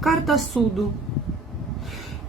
Карта суду.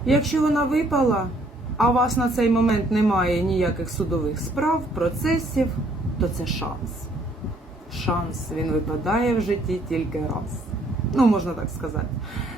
Якщо вона випала, а у вас на цей момент немає ніяких судових справ, процесів, то це шанс. Шанс він випадає в житті тільки раз. Ну, можна так сказати.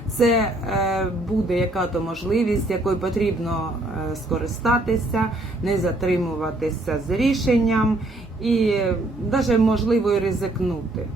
Це е, буде яка-то можливість, якою потрібно е, скористатися, не затримуватися з рішенням і навіть можливо і ризикнути.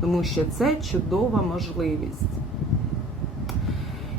Тому що це чудова можливість.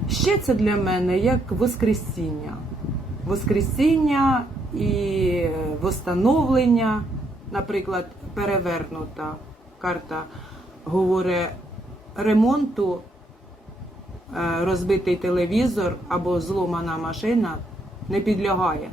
Ще це для мене як Воскресіння. Воскресіння і восстановлення, наприклад, перевернута карта говорить ремонту, е, розбитий телевізор або зломана машина не підлягає.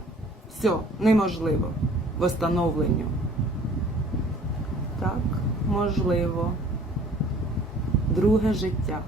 Все, неможливо. Восстановленню. Так, можливо. Друге життя.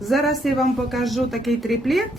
Зараз я вам покажу такий триплет.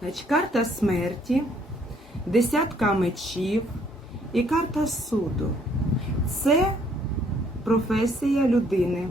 Значить, карта смерті, десятка мечів і карта суду. Це професія людини.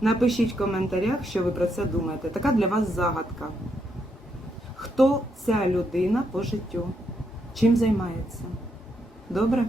Напишіть в коментарях, що ви про це думаєте. Така для вас загадка. Хто ця людина по життю? Чим займається? Добре?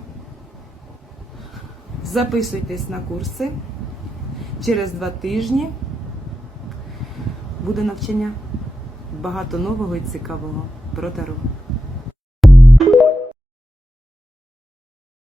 Записуйтесь на курси. Через два тижні буде навчання. Багато нового і цікавого про таро.